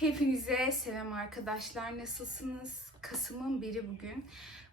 Hepinize selam arkadaşlar. Nasılsınız? Kasım'ın biri bugün.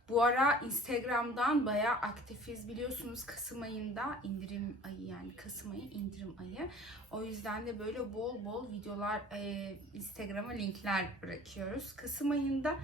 Bu ara Instagram'dan bayağı aktifiz. Biliyorsunuz Kasım ayında indirim ayı yani Kasım ayı indirim ayı. O yüzden de böyle bol bol videolar e, Instagram'a linkler bırakıyoruz. Kasım ayında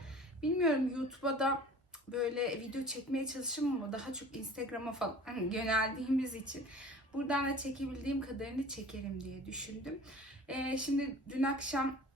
bilmiyorum YouTube'a da böyle video çekmeye çalışırım ama daha çok Instagram'a falan yöneldiğimiz için buradan da çekebildiğim kadarını çekerim diye düşündüm. E, şimdi dün akşam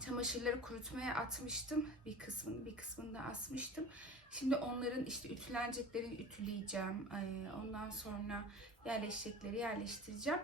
çamaşırları kurutmaya atmıştım. Bir kısmını bir kısmını da asmıştım. Şimdi onların işte ütüleneceklerini ütüleyeceğim. Ondan sonra yerleşecekleri yerleştireceğim.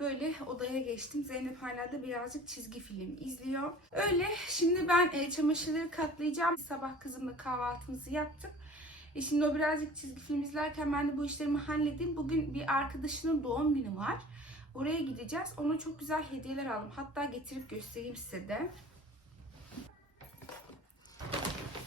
Böyle odaya geçtim. Zeynep hala da birazcık çizgi film izliyor. Öyle. Şimdi ben e, çamaşırları katlayacağım. Sabah kızımla kahvaltımızı yaptık. E şimdi o birazcık çizgi film izlerken ben de bu işlerimi halledeyim. Bugün bir arkadaşının doğum günü var. Oraya gideceğiz. Ona çok güzel hediyeler aldım. Hatta getirip göstereyim size de.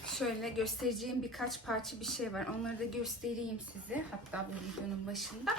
Şöyle göstereceğim birkaç parça bir şey var. Onları da göstereyim size. Hatta bu videonun başında.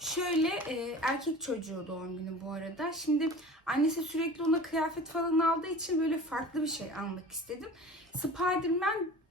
Şöyle e, erkek çocuğu doğum günü bu arada. Şimdi annesi sürekli ona kıyafet falan aldığı için böyle farklı bir şey almak istedim.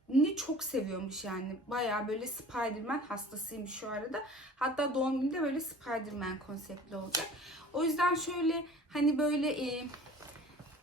Spiderman'i çok seviyormuş yani. Baya böyle Spiderman hastasıymış şu arada. Hatta doğum günü de böyle Spiderman konseptli olacak. O yüzden şöyle hani böyle e,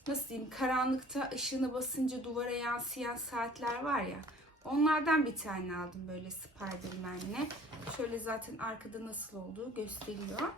nasıl diyeyim karanlıkta ışığını basınca duvara yansıyan saatler var ya. Onlardan bir tane aldım böyle Spiderman'le. Şöyle zaten arkada nasıl olduğu gösteriyor.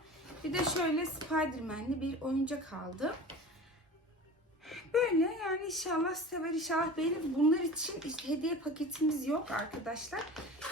Bir de şöyle Spiderman'li bir oyuncak aldım. Böyle yani inşallah sever inşallah beğenir. Bunlar için işte hediye paketimiz yok arkadaşlar.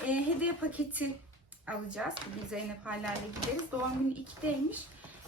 Ee, hediye paketi alacağız. Bugün Zeynep Haller'le gideriz. Doğum günü 2'deymiş.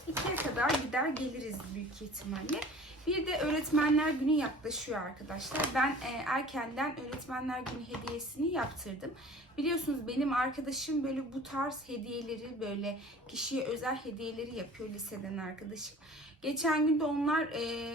2'ye kadar gider geliriz büyük ihtimalle. Bir de öğretmenler günü yaklaşıyor arkadaşlar. Ben e, erkenden öğretmenler günü hediyesini yaptırdım. Biliyorsunuz benim arkadaşım böyle bu tarz hediyeleri böyle kişiye özel hediyeleri yapıyor liseden arkadaşım. Geçen gün de onlar e,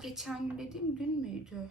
geçen gün dediğim dün müydü?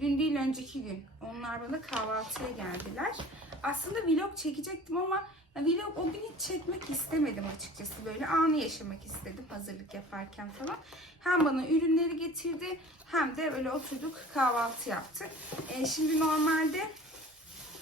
Dün değil önceki gün. Onlar bana kahvaltıya geldiler. Aslında vlog çekecektim ama vlog o gün hiç çekmek istemedim açıkçası. Böyle anı yaşamak istedim hazırlık yaparken falan. Hem bana ürünleri getirdi hem de böyle oturduk kahvaltı yaptık. E, şimdi normalde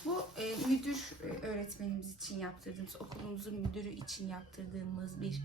bu e, müdür e, öğretmenimiz için yaptırdığımız, okulumuzun müdürü için yaptırdığımız bir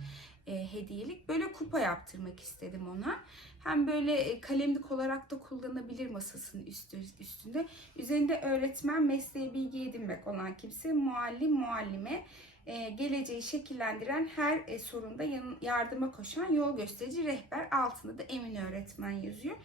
e, hediyelik. Böyle kupa yaptırmak istedim ona. Hem böyle e, kalemlik olarak da kullanabilir masasının üstü, üstünde. Üzerinde öğretmen mesleği bilgi edinmek olan kimse, muallim, muallime, e, geleceği şekillendiren her e, sorunda yan- yardıma koşan yol gösterici rehber altında da Emine öğretmen yazıyor.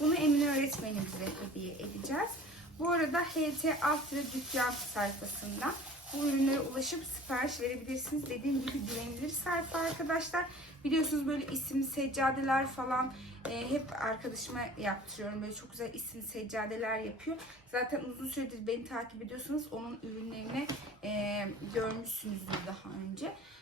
Bunu Emine öğretmenimize hediye edeceğiz. Bu arada HT alt lira dükkan sayfasından bu ürünlere ulaşıp sipariş verebilirsiniz. Dediğim gibi güvenilir sayfa arkadaşlar. Biliyorsunuz böyle isimli seccadeler falan e, hep arkadaşıma yaptırıyorum. Böyle çok güzel isimli seccadeler yapıyor. Zaten uzun süredir beni takip ediyorsanız onun ürünlerini e, görmüşsünüzdür daha önce.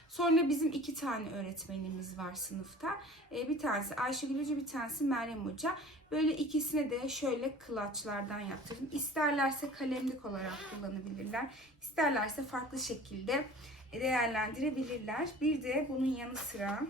Sonra bizim iki tane öğretmenimiz var sınıfta. E, bir tanesi Ayşegül Hoca, bir tanesi Meryem Hoca. Böyle ikisine de şöyle kılaçlardan yaptırdım. İsterlerse kalemlik olarak kullanabilirler. İsterlerse farklı şekilde değerlendirebilirler. Bir de bunun yanı sıra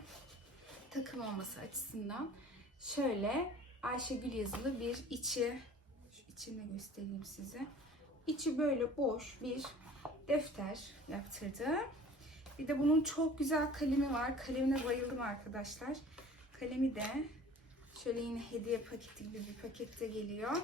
takım olması açısından şöyle Ayşegül yazılı bir içi şu içini göstereyim size. İçi böyle boş bir defter yaptırdım. Bir de bunun çok güzel kalemi var. Kalemine bayıldım arkadaşlar. Kalemi de şöyle yine hediye paketi gibi bir pakette geliyor.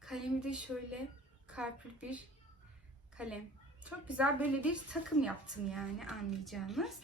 Kalemi de şöyle karpül bir kalem. Çok güzel böyle bir takım yaptım yani anlayacağınız.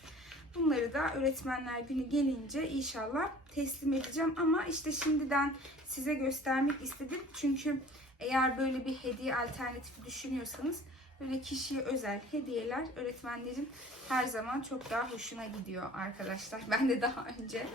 Bunları da öğretmenler günü gelince inşallah teslim edeceğim. Ama işte şimdiden size göstermek istedim. Çünkü eğer böyle bir hediye alternatifi düşünüyorsanız böyle kişiye özel hediyeler öğretmenlerin her zaman çok daha hoşuna gidiyor arkadaşlar. Ben de daha önce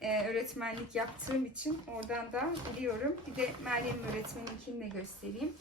e, öğretmenlik yaptığım için oradan da biliyorum. Bir de Meryem öğretmeninkini de göstereyim.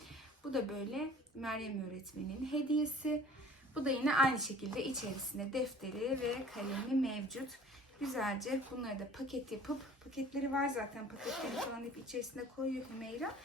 Bu da böyle Meryem öğretmenin hediyesi. Bu da yine aynı şekilde içerisinde defteri ve kalemi mevcut. Güzelce bunları da paket yapıp, paketleri var zaten paketleri falan hep içerisine koyuyor Hümeyra.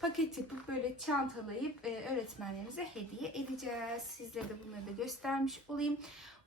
Paket yapıp böyle çantalayıp e, öğretmenlerimize hediye edeceğiz. Sizlere de bunları da göstermiş olayım.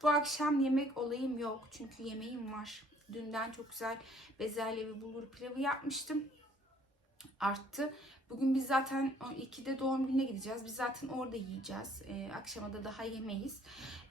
Bu akşam yemek olayım yok çünkü yemeğim var. Dünden çok güzel bezelye ve bulgur pilavı yapmıştım. Arttı. Bugün biz zaten 2'de doğum gününe gideceğiz. Biz zaten orada yiyeceğiz. Ee, akşama da daha yemeyiz.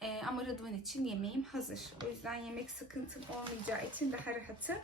Ee, ama Rıdvan için yemeğim hazır. O yüzden yemek sıkıntım olmayacağı için daha rahatı.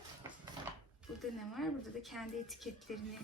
Burada ne var? Burada da kendi etiketlerini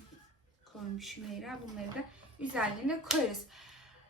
koymuş Hümeyra. Bunları da üzerlerine koyarız.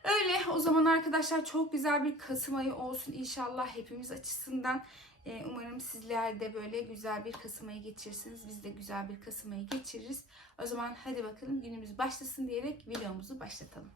Öyle o zaman arkadaşlar çok güzel bir Kasım ayı olsun inşallah hepimiz açısından. Ee, umarım sizler de böyle güzel bir Kasım ayı geçirirsiniz. Biz de güzel bir Kasım ayı geçiririz. O zaman hadi bakalım günümüz başlasın diyerek videomuzu başlatalım.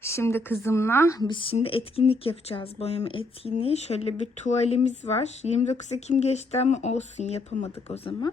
Şimdi kızımla biz şimdi etkinlik yapacağız. Boyama etkinliği. Şöyle bir tuvalimiz var. 29 Ekim geçti ama olsun yapamadık o zaman.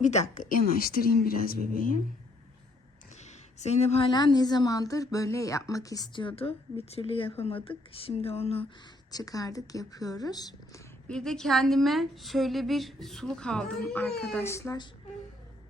Bir dakika yanaştırayım biraz bebeğim. Zeynep hala ne zamandır böyle yapmak istiyordu. Bir türlü yapamadık. Şimdi onu çıkardık yapıyoruz. Bir de kendime şöyle bir suluk aldım arkadaşlar.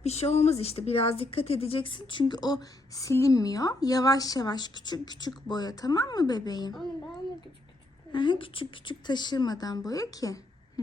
Bir şey olmaz işte biraz dikkat edeceksin çünkü o silinmiyor. Yavaş yavaş küçük küçük boya tamam mı bebeğim? Anne ben de küçük küçük. Aha, küçük küçük taşırmadan boya ki. Hı.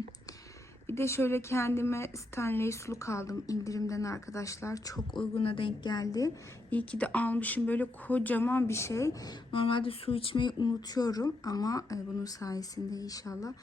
Bir de şöyle kendime Stanley suluk aldım indirimden arkadaşlar. Çok uyguna denk geldi. İyi ki de almışım böyle kocaman bir şey. Normalde su içmeyi unutuyorum ama e, bunun sayesinde inşallah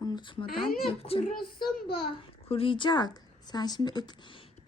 unutmadan yapacağım. Kurusun bu. Kuruyacak. Sen şimdi öte...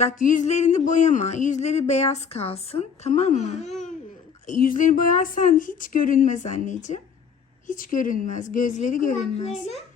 Bak yüzlerini boyama. Yüzleri beyaz kalsın. Tamam mı? Yüzlerini boyarsan hiç görünmez anneciğim. Hiç görünmez. Gözleri görünmez. Kulaklarını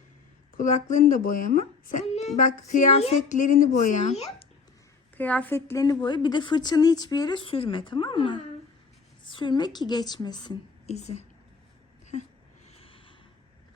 da boyama. Sen bak kıyafetlerini boya. Kıyafetlerini boya. Bir de fırçanı hiçbir yere sürme tamam mı? Sürme ki geçmesin izi. Heh.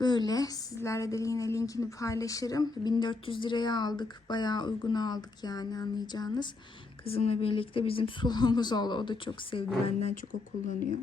Böyle sizlerle de yine linkini paylaşırım. 1400 liraya aldık. Bayağı uygun aldık yani anlayacağınız. Kızımla birlikte bizim suluğumuz oldu. O da çok sevdi. Benden çok o kullanıyor.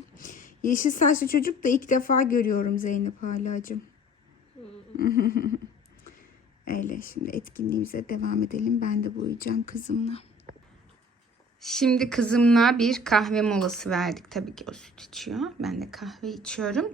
Yeşil saçlı çocuk da ilk defa görüyorum Zeynep halacığım. Öyle şimdi etkinliğimize devam edelim. Ben de boyayacağım kızımla. Şimdi kızımla bir kahve molası verdik. Tabii ki o süt içiyor. Ben de kahve içiyorum.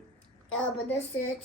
Ya bu da süt.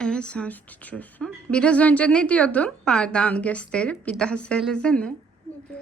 Evet sen süt içiyorsun. Biraz önce ne diyordun bardağını gösterip? Bir daha söylesene. Ne diyor?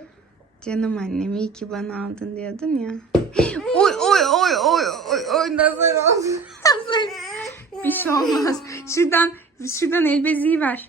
Canım annem iyi ki bana aldın diyordun ya. oy oy oy oy oy oy nazar. Nazar. Bir şey olmaz. Şuradan şuradan el beziği ver.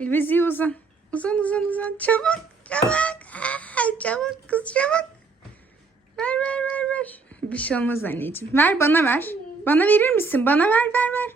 El beziği uzan. Uzan uzan uzan. Çabuk çabuk. Aa, çabuk kız çabuk. Ver ver ver ver. Bir şey olmaz anneciğim. Ver bana ver. Bana verir misin? Bana ver ver ver.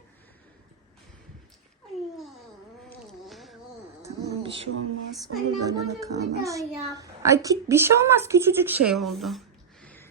Tamam bir şey olmaz. Olur böyle yap. Ay kit bir şey olmaz küçücük şey oldu.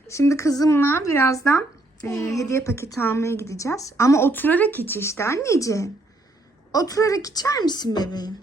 Şimdi kızımla birazdan e, hediye paketi almaya gideceğiz. Ama oturarak iç işte anneciğim. Oturarak içer misin bebeğim?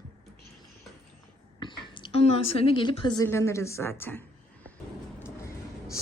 Ondan sonra gelip hazırlanırız zaten.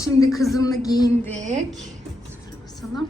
Şimdi kızımla giyindik. Basalım.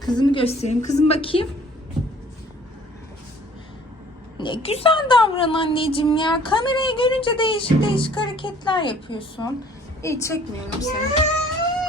Kızımı göstereyim. Kızım bakayım. Ne güzel davran anneciğim ya. Kamerayı görünce değişik değişik hareketler yapıyorsun. İyi çekmiyorum seni.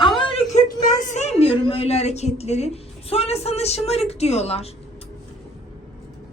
Ama kötü ben sevmiyorum öyle hareketleri. Sonra sana şımarık diyorlar.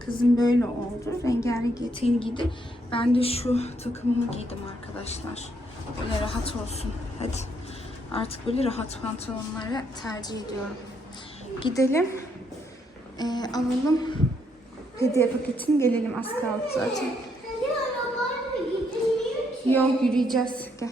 Kızım böyle oldu. Rengarenk eteğini giydi. Ben de şu takımımı giydim arkadaşlar. Böyle rahat olsun. Hadi. Artık böyle rahat pantolonları tercih ediyorum. Gidelim. Ee, alalım. Hediye paketini gelelim az kaldı zaten. Yok yürüyeceğiz. Gel.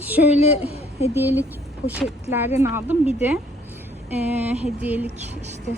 Şöyle hediyelik poşetlerden aldım. Bir de eee, hediyelik işte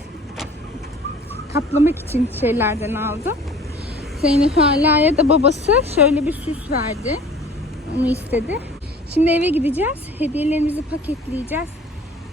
kaplamak için şeylerden aldım. Zeynep Ala'ya da babası şöyle bir süs verdi. Onu istedi. Şimdi eve gideceğiz. Hediyelerimizi paketleyeceğiz.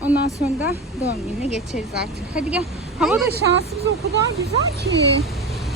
Ondan sonra da doğum gününe geçeriz artık. Hadi gel. Hava da şansımız o kadar güzel ki.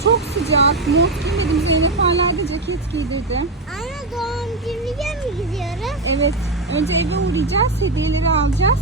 Çok sıcak. Mont giymedim. Zeynep da ceket giydirdi. Anne doğum gününe mi gidiyoruz? Evet. Önce eve uğrayacağız. Hediyeleri alacağız.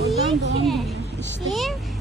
Oradan Niye doğum ki? günü. İşte. Niye?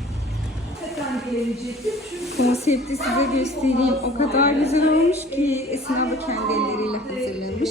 Konsepti size göstereyim. O kadar güzel olmuş ki Esin abla kendi elleriyle hazırlamış.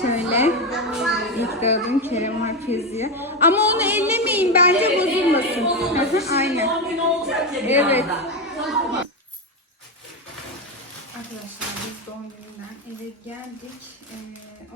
Şöyle ilk dağıdım Kerem Markezli'ye. Ama onu ellemeyin bence bozulmasın. Aynen. Evet. Arkadaşlar biz doğum gününden eve geldik. Ee,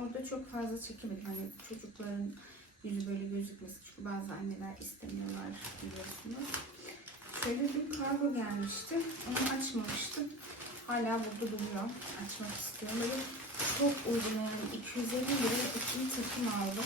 orada çok fazla çekemedim. Hani çocukların yüzü böyle gözükmesin. Çünkü bazı anneler istemiyorlar biliyorsunuz. Şöyle bir kargo gelmişti. Onu açmamıştım. Hala burada duruyor. Açmak istiyorum. Böyle çok uygun yani 250 lira ikili takım aldım.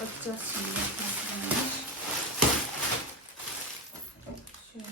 Bakacağız şimdi gelmiş. Şöyle.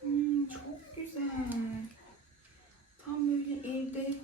Hmm, çok güzel. Tam böyle evde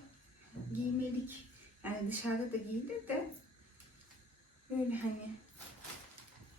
giymelik. Yani dışarıda da giyilir de böyle hani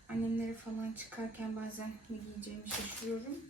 annemlere falan çıkarken bazen ne giyeceğimi şaşırıyorum.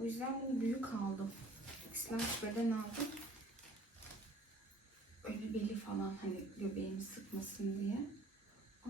O yüzden bunu büyük aldım. Slash beden aldım. Öyle beli falan hani göbeğimi sıkmasın diye.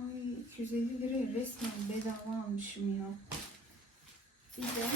Ay 250 liraya resmen bedava almışım ya. Bir de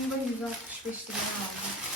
bunu da 165 liraya aldım.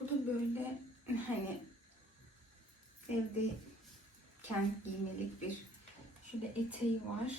Bu da böyle hani evdeyken giymelik bir şöyle eteği var.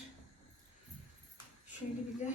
Şöyle bir de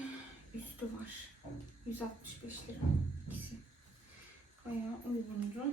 üstü var. 165 lira ikisi. Bayağı uygundu.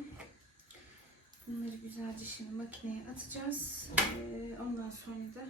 Bunları güzelce şimdi makineye atacağız. Ee, ondan sonra da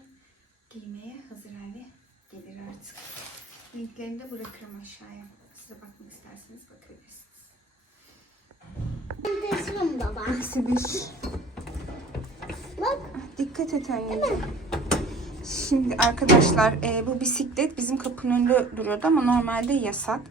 giymeye hazır hale gelir artık. Linklerini de bırakırım aşağıya. Size bakmak isterseniz bakabilirsiniz. Teslim baba. Eksi bir. Bak. Dikkat et anneciğim. Şimdi arkadaşlar e, bu bisiklet bizim kapının önünde duruyordu ama normalde yasak.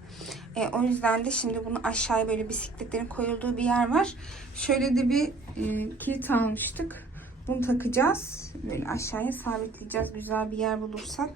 E, o yüzden de şimdi bunu aşağıya böyle bisikletlerin koyulduğu bir yer var. Şöyle de bir e, kilit almıştık. Bunu takacağız. Böyle aşağıya sabitleyeceğiz güzel bir yer bulursak.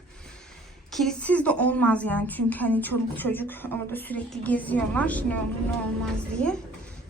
Kilitsiz de olmaz yani çünkü hani çoluk çocuk orada sürekli geziyorlar. Ne olur ne olmaz diye.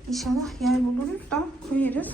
İnşallah yer buluruz da koyarız.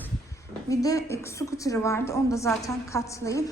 Bir de e, scooter'ı vardı. Onu da zaten katlayıp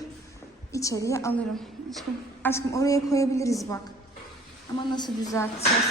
içeriye alırım. Aşkım, aşkım oraya koyabiliriz bak. Ama nasıl düzelteceğiz?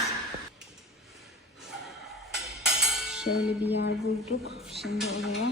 Şöyle bir yer bulduk. Şimdi oraya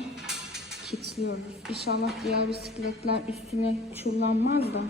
kilitliyoruz. İnşallah diğer bisikletler üstüne çullanmaz da.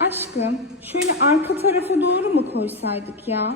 Aşkım şöyle arka tarafa doğru mu koysaydık ya?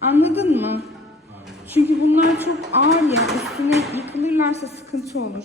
Anladın mı? Çünkü bunlar çok ağır ya. Üstüne yıkılırlarsa sıkıntı olur.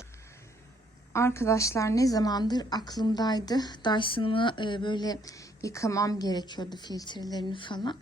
Arkadaşlar ne zamandır aklımdaydı. Dyson'ımı e, böyle yıkamam gerekiyordu filtrelerini falan.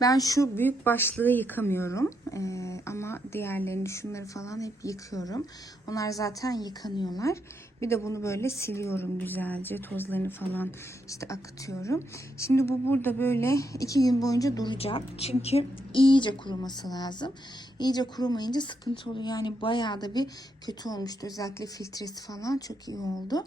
Ben şu büyük başlığı yıkamıyorum. E, ama diğerlerini şunları falan hep yıkıyorum. Onlar zaten yıkanıyorlar. Bir de bunu böyle siliyorum güzelce. Tozlarını falan işte akıtıyorum. Şimdi bu burada böyle iki gün boyunca duracak. Çünkü iyice kuruması lazım. İyice kurumayınca sıkıntı oluyor. Yani bayağı da bir kötü olmuştu. Özellikle filtresi falan çok iyi oldu.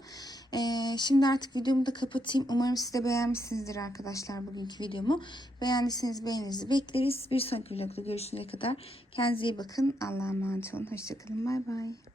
Ee, şimdi artık videomu da kapatayım. Umarım siz de beğenmişsinizdir arkadaşlar bugünkü videomu. Beğendiyseniz beğeninizi bekleriz. Bir sonraki vlogda görüşene kadar kendinize iyi bakın. Allah'a emanet olun. Hoşçakalın. Bay bay.